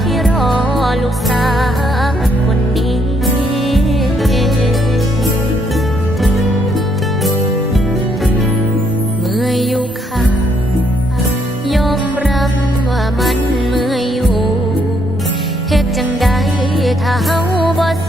ที่รอลูกสาวคนนี้ เมื่ออยู่ค่ะยอมรับว่ามันเมื่ออยู่เฮ็ดจังใดถ้าเฮาบ่ส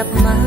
กับมา